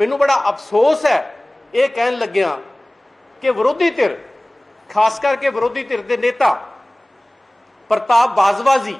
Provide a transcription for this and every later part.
ਮੈਨੂੰ ਬੜਾ ਅਫਸੋਸ ਹੈ, ਇਹ ਕਹਿਣ ਲੱਗਿਆ ਕਿ ਵਿਰੋਧੀ ਧਿਰ, ਖਾਸ ਕਰਕੇ ਵਿਰੋਧੀ ਧਿਰ ਦੇ ਨੇਤਾ ਪ੍ਰਤਾਪ ਬਾਜਵਾ ਜੀ,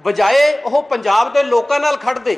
ਬਜਾਏ ਉਹ ਪੰਜਾਬ ਦੇ ਲੋਕਾਂ ਨਾਲ ਖੜਦੇ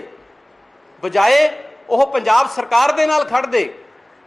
ਬਜਾਏ ਉਹ ਪੰਜਾਬ ਸਰਕਾਰ ਦੇ ਨਾਲ ਖੜਦੇ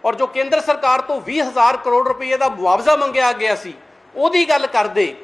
ਔਰ ਜੋ ਕੇਂਦਰ ਸਰਕਾਰ ਤੋਂ 20000 ਕਰੋੜ ਰੁਪਏ ਦਾ ਮੁਆਵਜ਼ਾ ਮੰਗਿਆ ਗਿਆ ਸੀ, ਉਹਦੀ ਗੱਲ ਕਰਦੇ,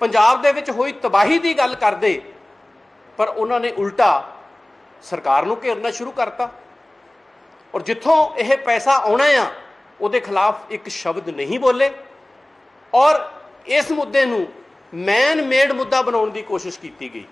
ਪੰਜਾਬ ਦੇ ਵਿੱਚ ਹੋਈ ਤਬਾਹੀ ਦੀ ਗੱਲ ਕਰਦੇ, ਪਰ ਉਹਨਾਂ ਨੇ ਉਲਟਾ ਸਰਕਾਰ ਨੂੰ ਘੇਰਨਾ ਸ਼ੁਰੂ ਕਰਤਾ। ਔਰ ਜਿੱਥੋਂ ਇਹ ਪੈਸਾ ਆਉਣਾ ਆ, ਉਹਦੇ ਖਿਲਾਫ ਇੱਕ ਸ਼ਬਦ ਨਹੀਂ ਬੋਲੇ। ਔਰ ਇਸ ਮੁੱਦੇ ਨੂੰ ਮੈਨ ਮੇਡ ਮੁੱਦਾ ਬਣਾਉਣ ਦੀ ਕੋਸ਼ਿਸ਼ ਕੀਤੀ ਗਈ।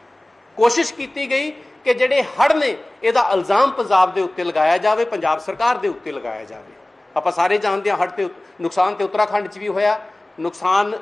ਕੋਸ਼ਿਸ਼ ਕੀਤੀ ਗਈ ਕਿ ਜਿਹੜੇ ਹੜ ਨੇ, ਇਹਦਾ ਇਲਜ਼ਾਮ ਪੰਜਾਬ ਦੇ ਉੱਤੇ ਲਗਾਇਆ ਜਾਵੇ, ਪੰਜਾਬ ਸਰਕਾਰ ਦੇ ਉੱਤੇ ਲਗਾਇਆ ਜਾਵੇ। ਆਪਾਂ ਸਾਰੇ ਜਾਣਦੇ ਹਾਂ ਹੜ ਤੇ ਨੁਕਸਾਨ ਤੇ ਉੱਤਰਾਖੰਡ 'ਚ ਵੀ ਹੋਇਆ, ਨੁਕਸਾਨ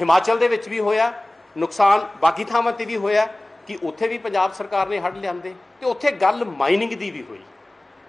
ਹਿਮਾਚਲ ਦੇ ਵਿੱਚ ਵੀ ਹੋਇਆ, ਨੁਕਸਾਨ ਬਾਕੀ ਥਾਵਾਂ ਤੇ ਵੀ ਹੋਇਆ ਕਿ ਉੱਥੇ ਵੀ ਪੰਜਾਬ ਸਰਕਾਰ ਨੇ ਹੜ ਲਿਆਂਦੇ। ਤੇ ਉੱਥੇ ਗੱਲ ਮਾਈਨਿੰਗ ਦੀ ਵੀ ਹੋਈ।